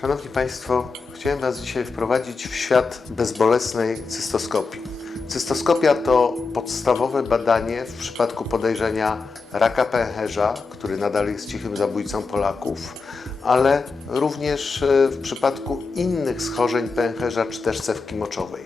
Szanowni Państwo, chciałem Was dzisiaj wprowadzić w świat bezbolesnej cystoskopii. Cystoskopia to podstawowe badanie w przypadku podejrzenia raka pęcherza, który nadal jest cichym zabójcą Polaków, ale również e, w przypadku innych schorzeń pęcherza czy też cewki moczowej.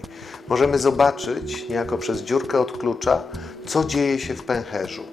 Możemy zobaczyć niejako przez dziurkę od klucza, co dzieje się w pęcherzu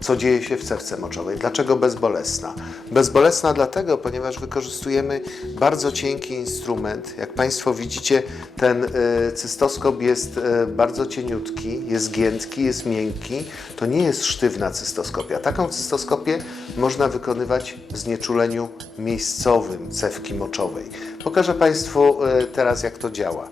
co dzieje się w cewce moczowej. Dlaczego bezbolesna? Bezbolesna dlatego, ponieważ wykorzystujemy bardzo cienki instrument. Jak Państwo widzicie, ten y, cystoskop jest y, bardzo cieniutki, jest giętki, jest miękki. To nie jest sztywna cystoskopia. Taką cystoskopię można wykonywać w znieczuleniu miejscowym cewki moczowej. Pokażę Państwu y, teraz, jak to działa.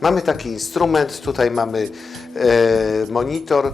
Mamy taki instrument, tutaj mamy monitor,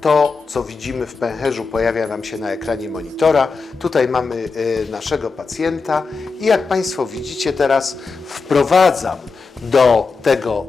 to, co widzimy w pęcherzu, pojawia nam się na ekranie monitora. Tutaj mamy y, naszego pacjenta i jak Państwo widzicie teraz wprowadzam do tego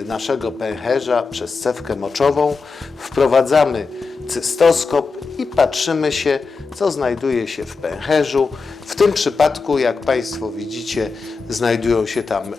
y, naszego pęcherza przez cewkę moczową, wprowadzamy cystoskop i patrzymy się, co znajduje się w pęcherzu. W tym przypadku, jak Państwo widzicie, znajdują się tam y,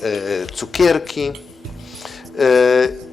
cukierki,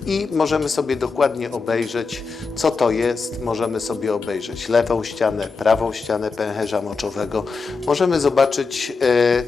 i możemy sobie dokładnie obejrzeć, co to jest. Możemy sobie obejrzeć lewą ścianę, prawą ścianę pęcherza moczowego. Możemy zobaczyć e,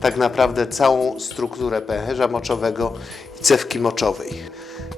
tak naprawdę całą strukturę pęcherza moczowego i cewki moczowej.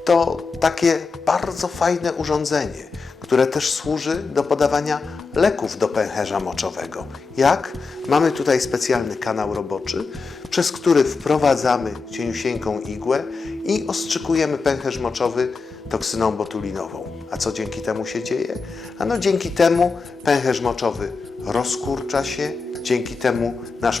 To takie bardzo fajne urządzenie, które też służy do podawania leków do pęcherza moczowego. Jak? Mamy tutaj specjalny kanał roboczy, przez który wprowadzamy cieniusieńką igłę i ostrzykujemy pęcherz moczowy toksyną botulinową. A co dzięki temu się dzieje? Ano dzięki temu pęcherz moczowy rozkurcza się, dzięki temu nasz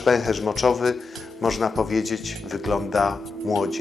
pęcherz moczowy, można powiedzieć, wygląda młodziej.